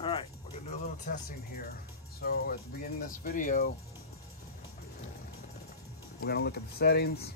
All right, we're gonna do a little testing here. So at the beginning of this video, we're gonna look at the settings.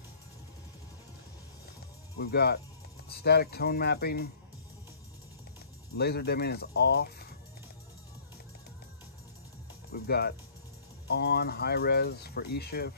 We've got static tone mapping. Laser dimming is off. We've got on high res for E-Shift.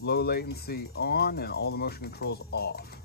Low latency on and all the motion controls off.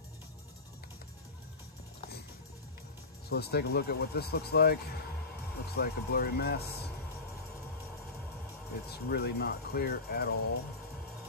So let's take a look at what this looks like. Looks like a blurry mess. It's really not clear at all.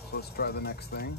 So let's try the next thing.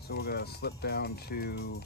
So we're gonna slip down to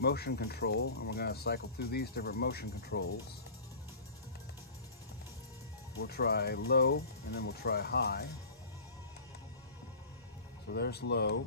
motion control and we're gonna cycle through these different motion controls. We'll try low and then we'll try high. So there's low.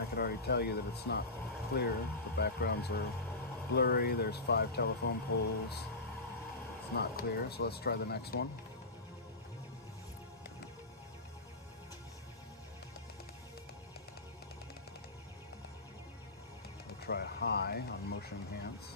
I can already tell you that it's not clear. The backgrounds are blurry. There's five telephone poles. It's not clear. So let's try the next one. We'll try high on motion enhance.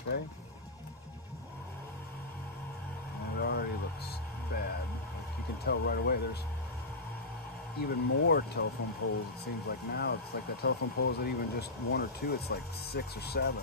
Okay. It already looks bad. You can tell right away there's even more telephone poles it seems like now. It's like that telephone poles isn't even just one or two, it's like six or seven.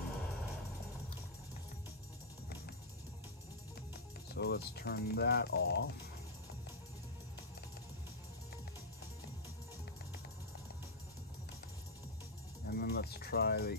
So let's turn that off. And then let's try the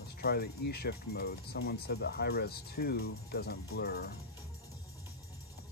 let's try the E-shift mode. Someone said that high res 2 doesn't blur.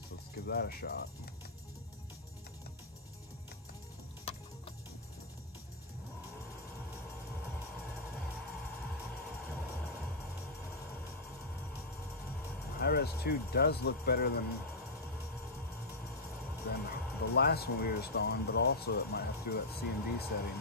So let's give that a shot. Hi-Res 2 does look better than than the last one we were on, but also it might have to do that CMD setting.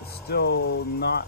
It's still not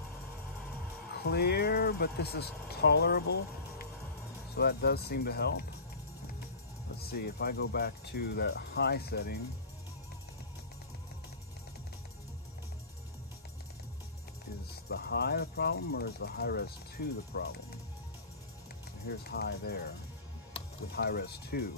clear, but this is tolerable, so that does seem to help. Let's see, if I go back to that high setting, is the high the problem or is the high-res 2 the problem? Here's high there with high-res 2.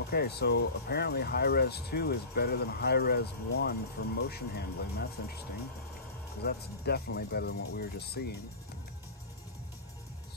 Okay, so apparently high-res 2 is better than high-res 1 for motion handling. That's interesting, because that's definitely better than what we were just seeing.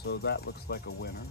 So that looks like a winner.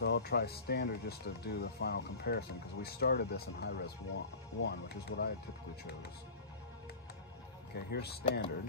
So I'll try standard just to do the final comparison because we started this in high res one, one, which is what I typically chose. Okay, here's standard.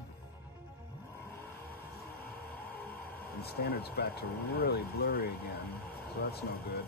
And standard's back to really blurry again, so that's no good.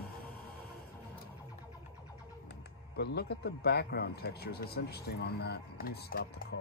But look at the background textures, it's interesting on that. Let me stop the car.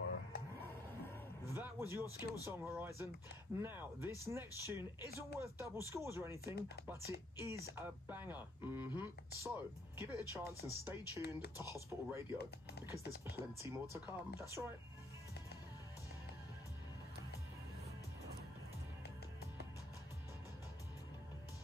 That was your skill song, Horizon. Now, this next tune isn't worth double scores or anything, but it is a banger. Mm-hmm. So, give it a chance and stay tuned to Hospital Radio because there's plenty more to come. That's right.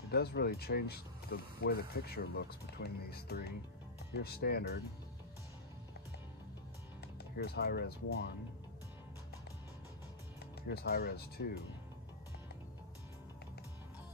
It does really change the way the picture looks between these three. Here's standard. Here's high res 1. Here's high res 2.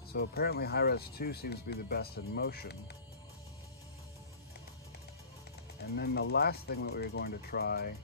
So apparently high res 2 seems to be the best in motion. And then the last thing that we were going to try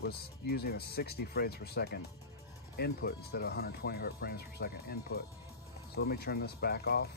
was using a 60 frames per second input instead of 120 frames per second input. So let me turn this back off,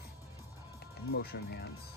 motion enhance.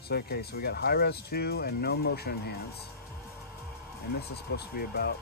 So okay, so we got high res 2 and no motion enhance. And this is supposed to be about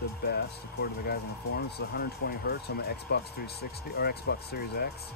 the best according to the guys on the forum. This is 120 hertz on the Xbox 360 or Xbox Series X.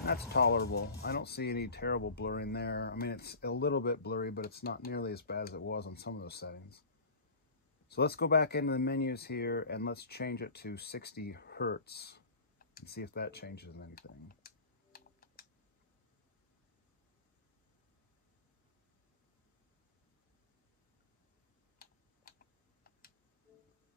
And that's tolerable. I don't see any terrible blurring there. I mean, it's a little bit blurry, but it's not nearly as bad as it was on some of those settings. So let's go back into the menus here and let's change it to 60 hertz and see if that changes anything.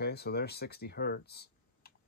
Okay, so there's 60 hertz.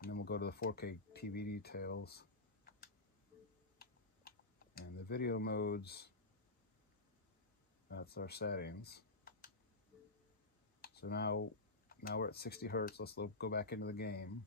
And then we'll go to the 4K TV details. And the video modes, that's our settings. So now, now we're at 60 hertz. Let's go back into the game.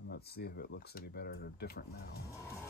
And let's see if it looks any better or different now.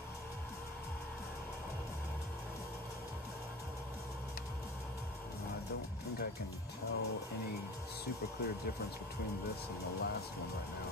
I can tell any super clear difference between this and the last one right now.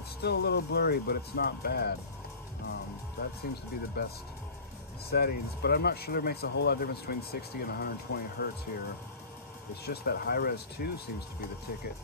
It's still a little blurry, but it's not bad. Um, that seems to be the best settings, but I'm not sure it makes a whole lot of difference between 60 and 120 hertz here. It's just that high-res 2 seems to be the ticket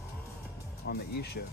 on the E-Shift.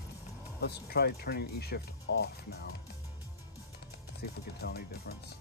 Let's try turning E-Shift off now see if we can tell any difference.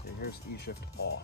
Okay, here's E-shift off.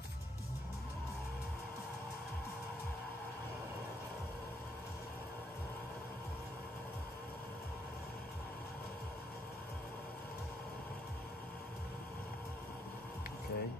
Okay,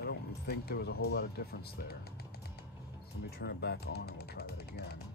I don't think there was a whole lot of difference there. Let me turn it back on and we'll try that again.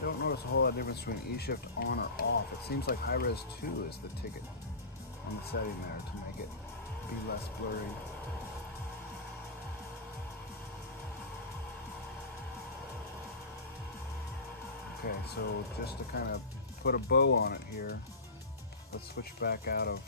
Don't notice a whole lot of difference between E-Shift on or off. It seems like high-res 2 is the ticket on the setting there to make it be less blurry. Okay, so just to kind of put a bow on it here, let's switch back out of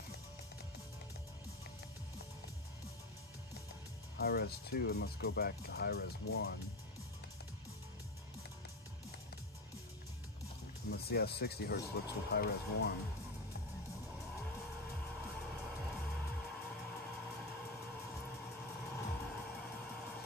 high-res 2 and let's go back to high-res 1. And let's see how 60 hertz looks with high res 1.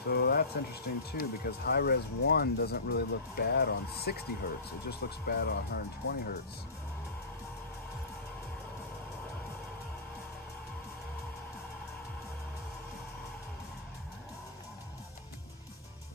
So that's interesting too because high res 1 doesn't really look bad on 60 hertz. It just looks bad on 120 hertz.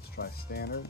Let's try standard.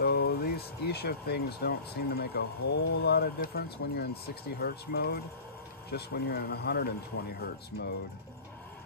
So these E-shift things don't seem to make a whole lot of difference when you're in 60 hertz mode, just when you're in 120 hertz mode.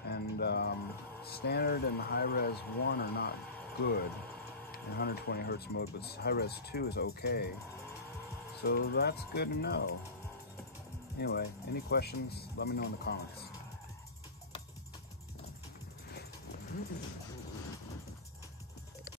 And um, standard and high res 1 are not good in 120 hertz mode, but high res 2 is okay. So that's good to know. Anyway, any questions, let me know in the comments.